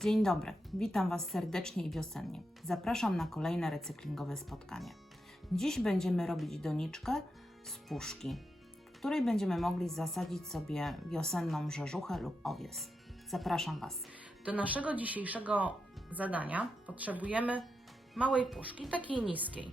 Dzień dobry, witam Was serdecznie i wiosennie. Zapraszam na kolejne recyklingowe spotkanie. Dziś będziemy robić doniczkę z puszki, w której będziemy mogli zasadzić sobie wiosenną rzeżuchę lub owies. Zapraszam Was. Do naszego dzisiejszego zadania potrzebujemy małej puszki, takiej niskiej.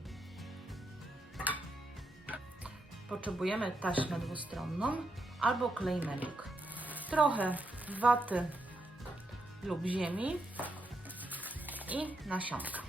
Potrzebujemy taśmę dwustronną albo klej. Trochę waty lub ziemi i nasionka.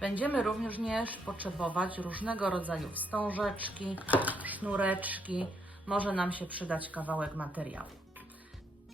Będziemy również potrzebować różnego rodzaju wstążeczki, sznureczki, może nam się przydać kawałek materiału.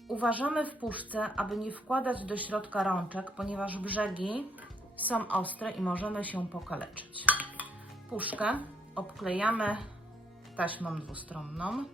Uważamy w puszce, aby nie wkładać do środka rączek, ponieważ brzegi są ostre i możemy się pokaleczyć. Puszkę obklejamy taśmą dwustronną.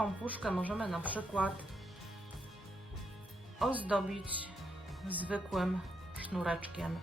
Taką puszkę możemy na przykład ozdobić zwykłym sznureczkiem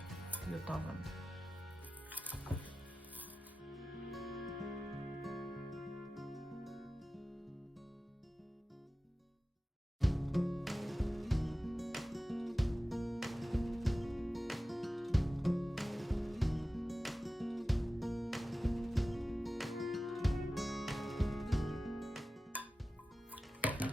jutowym.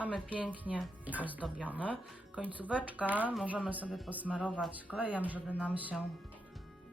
Mamy pięknie ozdobione. Końcóweczkę możemy sobie posmarować klejem, żeby nam się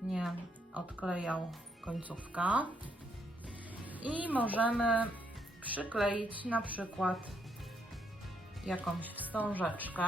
nie odklejał końcówka. I możemy przykleić na przykład jakąś wstążeczkę.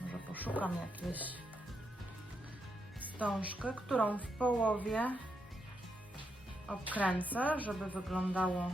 Może poszukam jakieś wstążkę, którą w połowie obkręcę, żeby wyglądało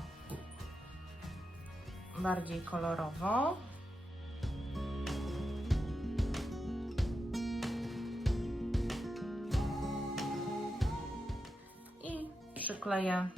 bardziej kolorowo. I przykleję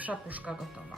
Pierwsza puszka gotowa.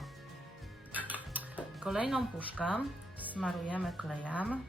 Kolejną puszkę smarujemy klejem.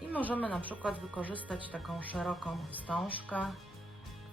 I możemy na przykład wykorzystać taką szeroką wstążkę,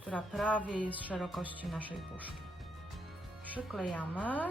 która prawie jest szerokości naszej puszki. Przyklejamy.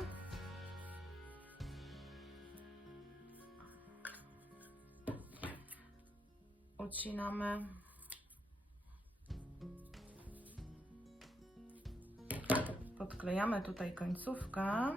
Ucinamy. Podklejamy tutaj końcówkę,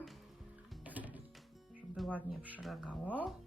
żeby ładnie przylegało.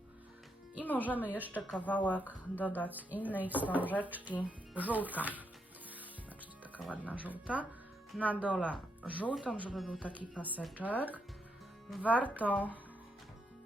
I możemy jeszcze kawałek dodać innej wstążeczki żółta. Zobaczcie, taka ładna żółta. Na dole żółtą, żeby był taki paseczek. Warto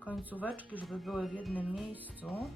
końcóweczki, żeby były w jednym miejscu.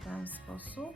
W ten sposób.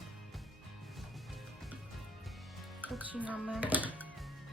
Ucinamy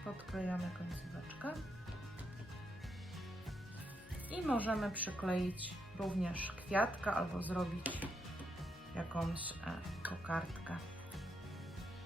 podklejamy końcóweczkę i możemy przykleić również kwiatka albo zrobić jakąś e, kokardkę.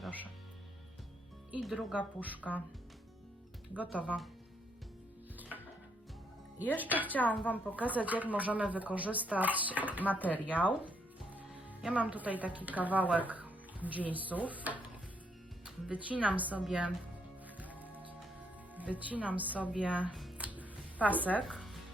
Proszę. I druga puszka gotowa. Jeszcze chciałam Wam pokazać, jak możemy wykorzystać materiał. Ja mam tutaj taki kawałek jeansów. Wycinam sobie wycinam sobie pasek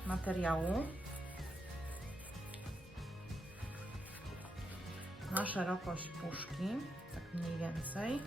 materiału na szerokość puszki, tak mniej więcej.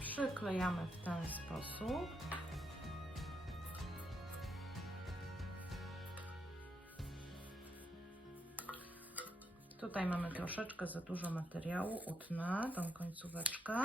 Przyklejamy w ten sposób. Tutaj mamy troszeczkę za dużo materiału. Utnę tą końcóweczkę.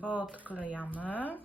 Podklejamy.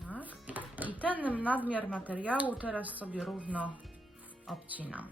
Tak. I ten nadmiar materiału teraz sobie równo obcinam.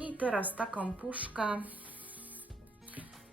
I teraz taką puszkę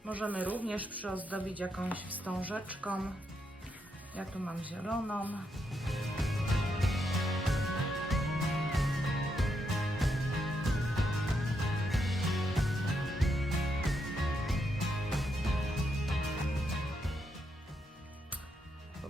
możemy również przyozdobić jakąś wstążeczką. Ja tu mam zieloną.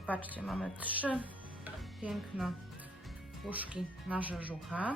Popatrzcie, mamy trzy piękne puszki na rzeżuchę.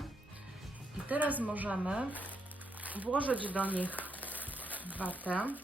I teraz możemy włożyć do nich watę.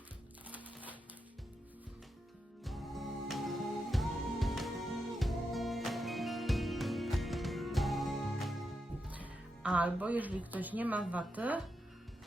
Albo, jeżeli ktoś nie ma waty,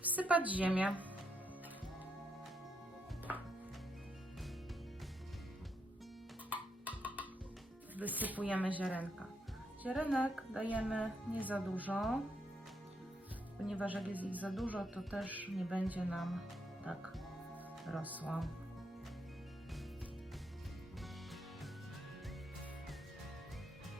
wsypać ziemię. Wysypujemy ziarenka. Ziarenek dajemy nie za dużo, ponieważ jak jest ich za dużo, to też nie będzie nam tak rosło.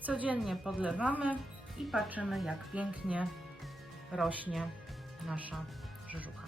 Codziennie podlewamy i patrzymy, jak pięknie rośnie nasza rzeżucha.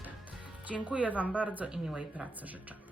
Dziękuję Wam bardzo i miłej pracy życzę.